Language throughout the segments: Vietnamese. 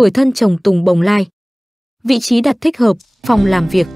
tuổi thân trồng tùng bồng lai. Vị trí đặt thích hợp, phòng làm việc.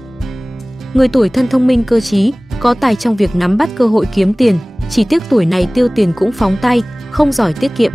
Người tuổi thân thông minh cơ trí, có tài trong việc nắm bắt cơ hội kiếm tiền, chỉ tiếc tuổi này tiêu tiền cũng phóng tay, không giỏi tiết kiệm.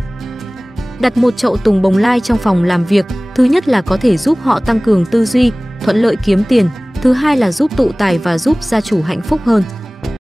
Đặt một chậu tùng bồng lai trong phòng làm việc, thứ nhất là có thể giúp họ tăng cường tư duy, thuận lợi kiếm tiền, thứ hai là giúp tụ tài và giúp gia chủ hạnh phúc hơn.